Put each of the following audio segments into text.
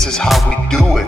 This is how we do it.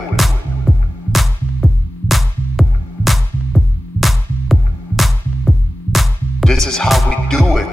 This is how we do it.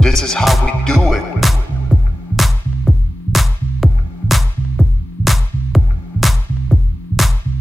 This is how we do it.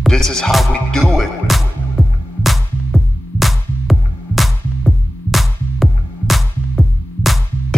This is how we do it.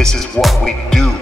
This is what we do.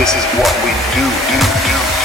This is what we do, do, do.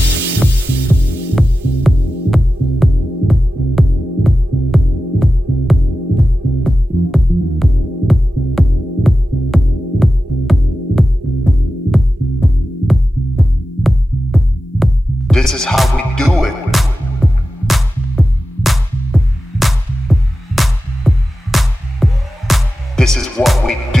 This is what we do.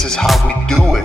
This is how we do it.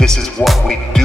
This is what we do,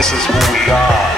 This is who we are.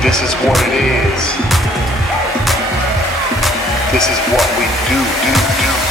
This is what it is. This is what we do, do, do,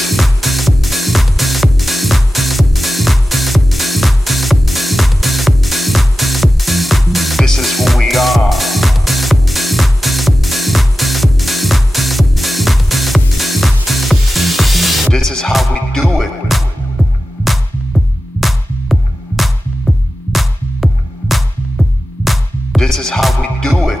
This is how we do it.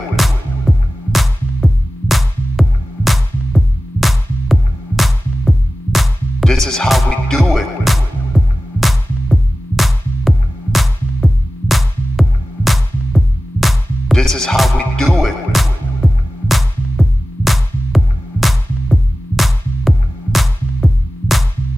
This is how we do it. This is how we do it.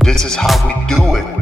This is how we do it.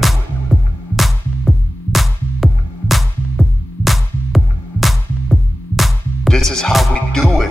This is how we do it.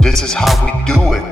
This is how we do it.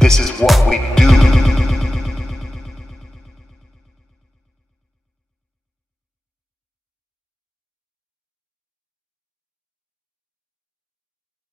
This is what we do.